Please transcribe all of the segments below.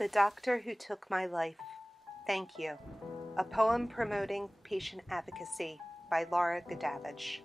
The Doctor Who Took My Life. Thank You. A poem promoting patient advocacy by Laura Goodavage.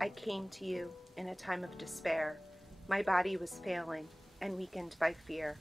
I came to you in a time of despair. My body was failing and weakened by fear.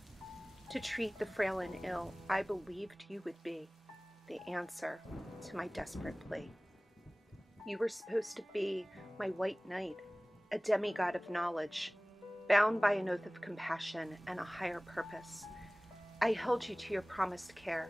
To treat the frail and ill, I believed you would be the answer to my desperate plea. You were supposed to be my white knight, a demigod of knowledge, bound by an oath of compassion and a higher purpose. I held you to your promised care.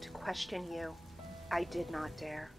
To question you, I did not dare.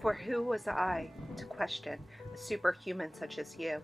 For who was I to question a superhuman such as you,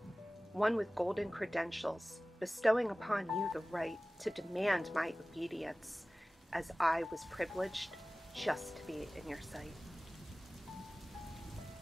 one with golden credentials, bestowing upon you the right to demand my obedience, as I was privileged just to be in your sight?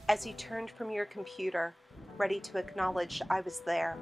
As you turned from your computer, ready to acknowledge I was there,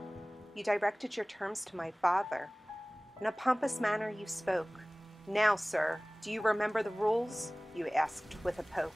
you directed your terms to my father. In a pompous manner you spoke. Now, sir, do you remember the rules? You asked with a poke.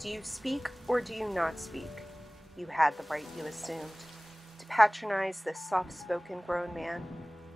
Do you speak or do you not speak? You had the right you assumed. To patronize this soft spoken grown man,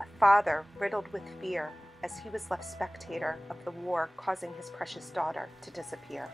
a father riddled with fear as he was left spectator of the war causing his precious daughter to disappear.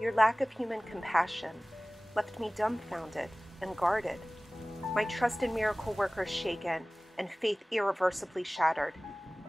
Your lack of human compassion left me dumbfounded and guarded, my trust in miracle workers shaken, and faith irreversibly shattered.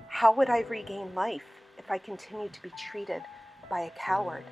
How would I regain life if I continued to be treated by a coward?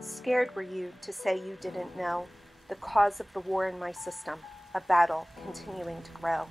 Scared were you to say you didn't know the cause of the war in my system, a battle continuing to grow.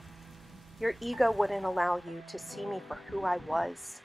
Your ego wouldn't allow you to see me for who I was,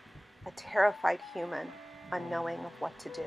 a terrified human, unknowing of what to do.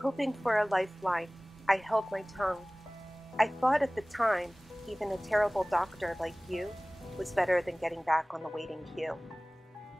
Hoping for a lifeline, I held my tongue. I thought at the time, even a terrible doctor like you was better than getting back on the waiting queue,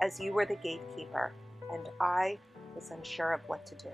as you were the gatekeeper, and I was unsure of what to do.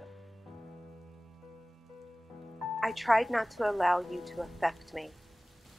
I tried not to allow you to affect me,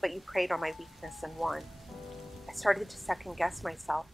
but you preyed on my weakness and won. I started to second guess myself.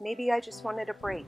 Maybe I just wanted a break.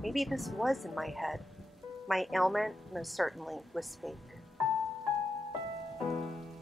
Maybe this was in my head. My ailment most certainly was fake.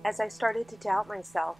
As I started to doubt myself,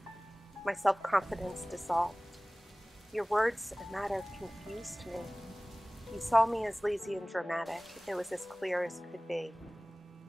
my self confidence dissolved. Your words and matter confused me. You saw me as lazy and dramatic. It was as clear as could be.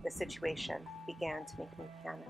The situation began to make me panic.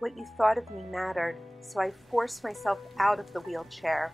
What you thought of me mattered, so I forced myself out of the wheelchair.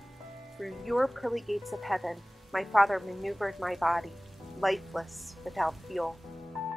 Through your pearly gates of heaven, my father maneuvered my body lifeless without fuel.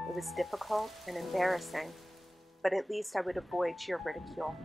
It was difficult and embarrassing, but at least I would avoid your ridicule.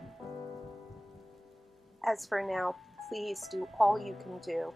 As for now, please do all you can do.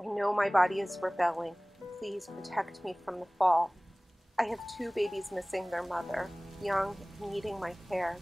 I know my body is rebelling. Please protect me from the fall. I have two babies missing their mother, young, needing my care.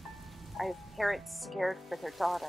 I have parents scared for their daughter.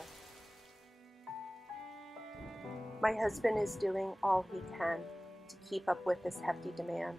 My husband is doing all he can to keep up with this hefty demand.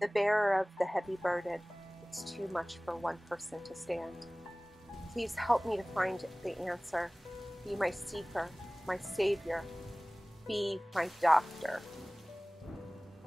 The bearer of the heavy burden, it's too much for one person to stand. Please help me to find the answer. Be my seeker, my savior. Be my doctor.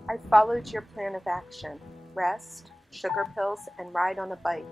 I followed your plan of action rest, sugar pills, and ride on a bike.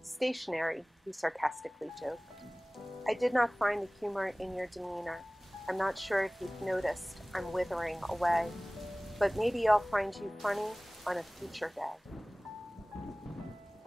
Stationary, he sarcastically joked. I did not find the humor in your demeanor. I'm not sure if you've noticed I'm withering away but maybe I'll find you funny on a future day.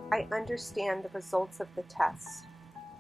I understand the results of the test.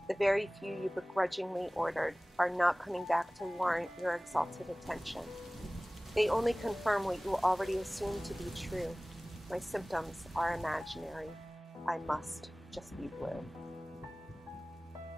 The very few you begrudgingly ordered are not coming back to warrant your exalted attention. They only confirm what you already assumed to be true. My symptoms are imaginary. I must just be blue.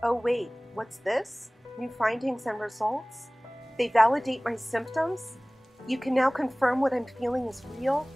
Oh, wait, what's this? New findings and results? They validate my symptoms? You can now confirm what I'm feeling is real?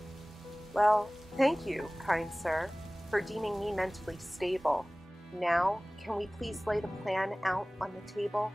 Well, thank you, kind sir, for deeming me mentally stable. Now, can we please lay the plan out on the table?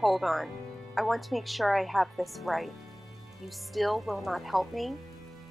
Hold on. I want to make sure I have this right. You still will not help me,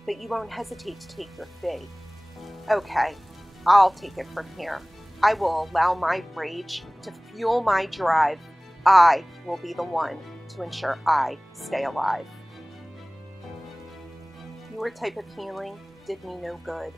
but you won't hesitate to take your fee. Okay, I'll take it from here. I will allow my rage to fuel my drive. I will be the one to ensure I stay alive. Your type of healing did me no good.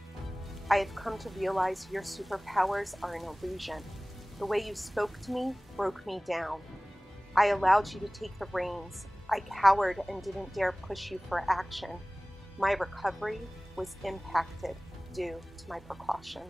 I have come to realize your superpowers are an illusion. The way you spoke to me broke me down. I allowed you to take the reins. I cowered and didn't dare push you for action. My recovery was impacted due to my precaution.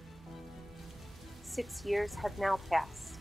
Six years have now passed.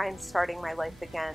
I am starting my life again.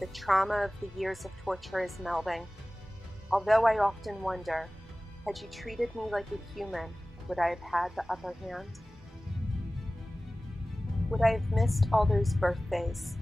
The trauma of the years of torture is melding. Although I often wonder, had you treated me like a human, would I have had the upper hand? Would I have missed all those birthdays,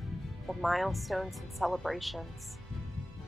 the milestones and celebrations?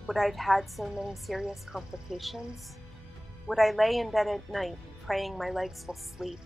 Would I have had so many serious complications? Would I lay in bed at night praying my legs will sleep?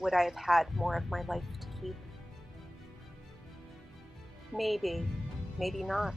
Would I have had more of my life to keep? Maybe, maybe not.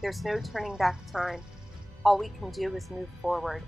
There's no turning back time. All we can do is move forward,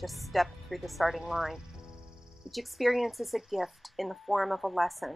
just step through the starting line. Each experience is a gift in the form of a lesson.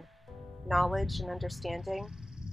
Knowledge and understanding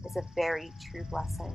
is a very true blessing.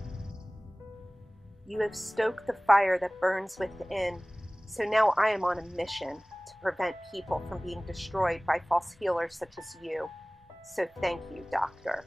You have stoked the fire that burns within, so now I am on a mission to prevent people from being destroyed by false healers such as you. So thank you, Doctor.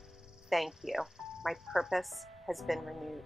Thank you. My purpose has been renewed.